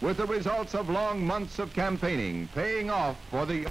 with the results of long months of campaigning paying off for the...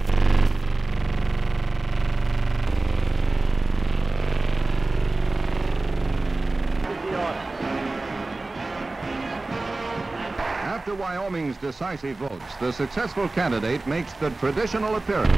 After Wyoming's decisive votes, the successful candidate makes the traditional appearance.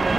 And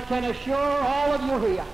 I can assure all of you here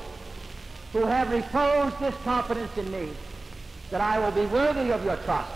who have reposed this confidence in me that I will be worthy of your trust.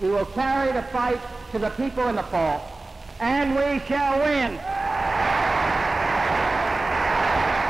We will carry the fight to the people in the fall, and we shall win.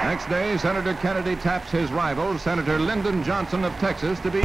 Next day, Senator Kennedy taps his rival, Senator Lyndon Johnson of Texas, to be...